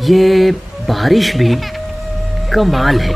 ये बारिश भी कमाल है।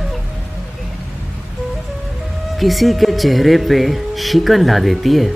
किसी के चेहरे पे शिकन ला देती है।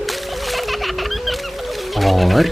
और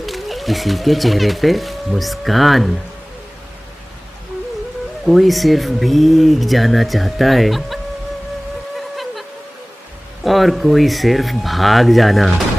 किसी के चेहरे पे मुस्कान। कोई सिर्फ़ भीग जाना चाहता है। और कोई सिर्फ़ भाग जाना।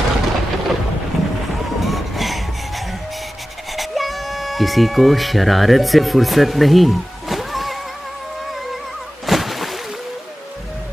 किसी को शरारत से फुर्सत नहीं।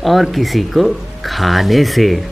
और किसी को खाने से।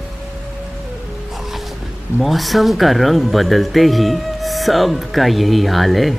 मौसम का रंग बदलते ही सब का यही हाल है।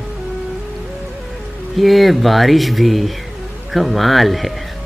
ये बारिश भी कमाल है।